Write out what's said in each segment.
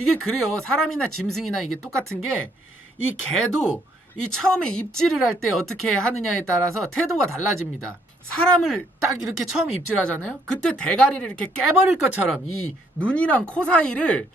이게 그래요. 사람이나 짐승이나 이게 똑같은 게 이 개도 이 처음에 입질을 할 때 어떻게 하느냐에 따라서 태도가 달라집니다. 사람을 딱 이렇게 처음에 입질하잖아요. 그때 대가리를 이렇게 깨버릴 것처럼 이 눈이랑 코 사이를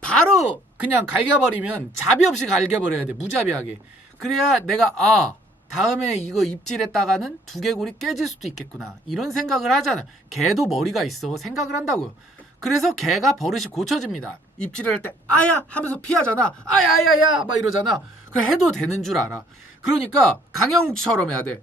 바로 그냥 갈겨버리면 자비 없이 갈겨버려야 돼. 무자비하게. 그래야 내가 아 다음에 이거 입질했다가는 두개골이 깨질 수도 있겠구나. 이런 생각을 하잖아. 개도 머리가 있어. 생각을 한다고요. 그래서 개가 버릇이 고쳐집니다. 입질을 할 때 아야 하면서 피하잖아. 아야야야 막 이러잖아. 그 해도 되는 줄 알아. 그러니까 강영욱처럼 해야 돼.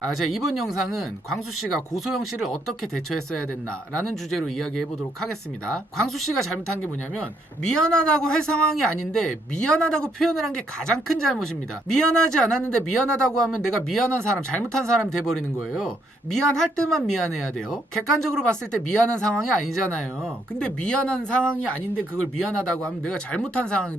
아, 제가 이번 영상은 광수 씨가 고소영 씨를 어떻게 대처했어야 됐나라는 주제로 이야기해 보도록 하겠습니다. 광수 씨가 잘못한 게 뭐냐면 미안하다고 할 상황이 아닌데 미안하다고 표현을 한 게 가장 큰 잘못입니다. 미안하지 않았는데 미안하다고 하면 내가 미안한 사람, 잘못한 사람이 돼 버리는 거예요. 미안할 때만 미안해야 돼요. 객관적으로 봤을 때 미안한 상황이 아니잖아요. 근데 미안한 상황이 아닌데 그걸 미안하다고 하면 내가 잘못한 상황이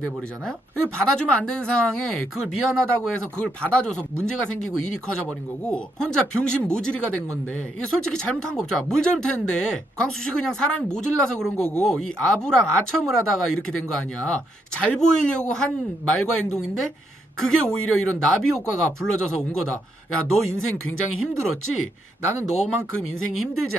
돼 버리잖아요. 받아주면 안 되는 상황에 그걸 미안하다고 해서 그걸 받아줘서 문제가 생기고 일이 커져 버린 거고 혼자 병신 모질이가 된 건데 이게 솔직히 잘못한 거 없죠. 뭘 잘못했는데 광수 씨 그냥 사람이 모질라서 그런 거고 이 아부랑 아첨을 하다가 이렇게 된 거 아니야. 잘 보이려고 한 말과 행동인데 그게 오히려 이런 나비 효과가 불러져서 온 거다. 야, 너 인생 굉장히 힘들었지? 나는 너만큼 인생이 힘들지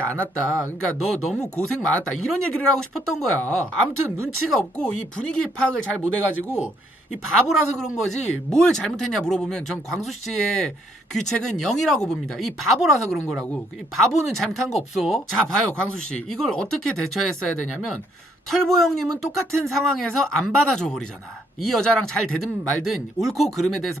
않았다. 그러니까 너 너무 고생 많았다. 이런 얘기를 하고 싶었던 거야. 아무튼 눈치가 없고 이 분위기 파악을 잘 못 해가지고 이 바보라서 그런 거지 뭘 잘못했냐 물어보면 전 광수 씨의 귀책은 0이라고 봅니다. 이 바보라서 그런 거라고. 이 바보는 잘못한 거 없어. 자, 봐요, 광수 씨. 이걸 어떻게 대처했어야 되냐면 털보 형님은 똑같은 상황에서 안 받아줘 버리잖아. 이 여자랑 잘 되든 말든 옳고 그름에 대해서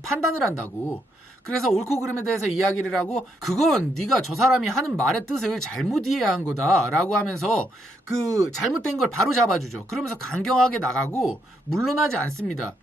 판단을 한다고. 그래서 옳고 그름에 대해서 이야기를 하고 그건 네가 저 사람이 하는 말의 뜻을 잘못 이해한 거다라고 하면서 그 잘못된 걸 바로 잡아주죠. 그러면서 강경하게 나가고 물러나지 않습니다.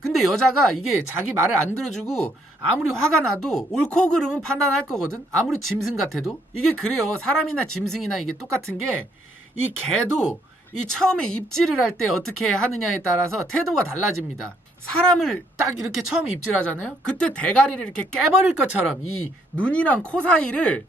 근데 여자가 이게 자기 말을 안 들어주고 아무리 화가 나도 옳고 그름은 판단할 거거든. 아무리 짐승 같아도 이게 그래요. 사람이나 짐승이나 이게 똑같은 게 이 개도 이 처음에 입질을 할 때 어떻게 하느냐에 따라서 태도가 달라집니다. 사람을 딱 이렇게 처음에 입질하잖아요. 그때 대가리를 이렇게 깨버릴 것처럼 이 눈이랑 코 사이를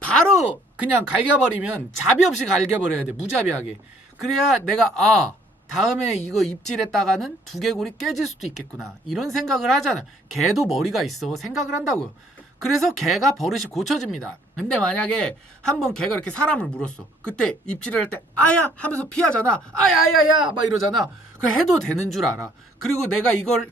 바로 그냥 갈겨버리면 자비 없이 갈겨버려야 돼. 무자비하게. 그래야 내가 아 다음에 이거 입질했다가는 두개골이 깨질 수도 있겠구나. 이런 생각을 하잖아. 개도 머리가 있어. 생각을 한다고요. 그래서 개가 버릇이 고쳐집니다. 근데 만약에 한 번 개가 이렇게 사람을 물었어. 그때 입질을 할 때 아야 하면서 피하잖아. 아야야야 막 이러잖아. 그 해도 되는 줄 알아. 그리고 내가 이걸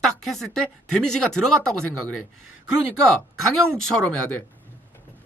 딱 했을 때 데미지가 들어갔다고 생각을 해. 그러니까 강영욱처럼 해야 돼.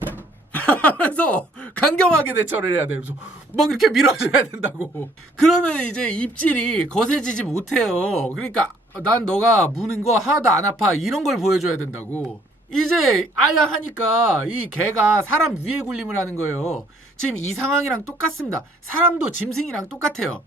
하면서 강경하게 대처를 해야 돼. 그래서 막 이렇게 밀어줘야 된다고. 그러면 이제 입질이 거세지지 못해요. 그러니까 난 너가 무는 거 하나도 안 아파 이런 걸 보여줘야 된다고. 이제 아야 하니까 이 개가 사람 위에 굴림을 하는 거예요. 지금 이 상황이랑 똑같습니다. 사람도 짐승이랑 똑같아요.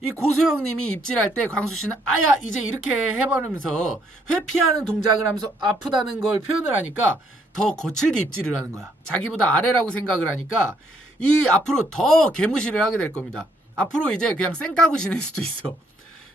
이 고소영님이 입질할 때 광수 씨는 아야 이제 이렇게 해버리면서 회피하는 동작을 하면서 아프다는 걸 표현을 하니까 더 거칠게 입질을 하는 거야. 자기보다 아래라고 생각을 하니까 이 앞으로 더 개무시를 하게 될 겁니다. 앞으로 이제 그냥 쌩까고 지낼 수도 있어.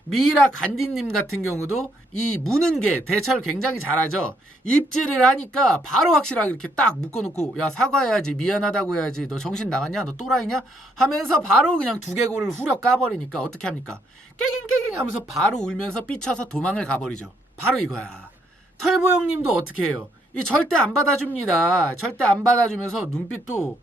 미이라 간디님 같은 경우도 이 무는 게 대처를 굉장히 잘하죠. 입질을 하니까 바로 확실하게 이렇게 딱 묶어놓고 야 사과해야지 미안하다고 해야지 너 정신 나갔냐 너 또라이냐 하면서 바로 그냥 두개골을 후려 까버리니까 어떻게 합니까? 깨갱깨갱 하면서 바로 울면서 삐쳐서 도망을 가버리죠. 바로 이거야. 털보 형님도 어떻게 해요? 이 절대 안 받아줍니다. 절대 안 받아주면서 눈빛도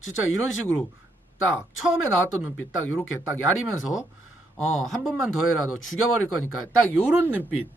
진짜 이런 식으로 딱 처음에 나왔던 눈빛 딱 이렇게 딱 야리면서 어 한 번만 더 해라. 너 죽여버릴 거니까. 딱 요런 눈빛.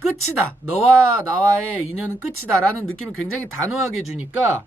끝이다. 너와 나와의 인연은 끝이다 라는 느낌을 굉장히 단호하게 주니까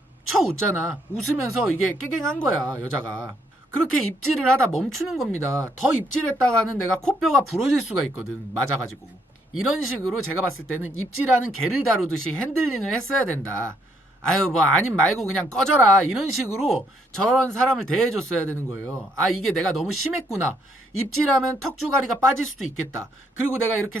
쳐 웃잖아. 웃으면서 이게 깨갱한 거야 여자가. 그렇게 입질을 하다 멈추는 겁니다. 더 입질했다가는 내가 코뼈가 부러질 수가 있거든 맞아가지고. 이런 식으로 제가 봤을 때는 입질하는 개를 다루듯이 핸들링을 했어야 된다. 아유 뭐 아님 말고 그냥 꺼져라 이런 식으로 저런 사람을 대해줬어야 되는 거예요. 아 이게 내가 너무 심했구나. 입질하면 턱주가리가 빠질 수도 있겠다. 그리고 내가 이렇게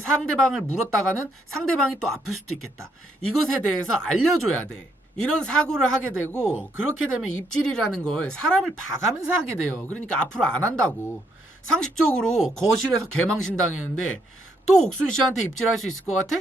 상대방을 물었다가는 상대방이 또 아플 수도 있겠다. 이것에 대해서 알려줘야 돼. 이런 사고를 하게 되고 그렇게 되면 입질이라는 걸 사람을 봐가면서 하게 돼요. 그러니까 앞으로 안 한다고. 상식적으로 거실에서 개망신 당했는데 또 옥순 씨한테 입질할 수 있을 것 같아?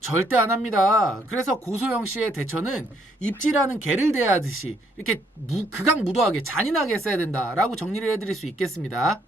절대 안 합니다. 그래서 고소영 씨의 대처는 입질하는 개를 대하듯이 이렇게 무, 극악무도하게 잔인하게 했어야 된다라고 정리를 해드릴 수 있겠습니다.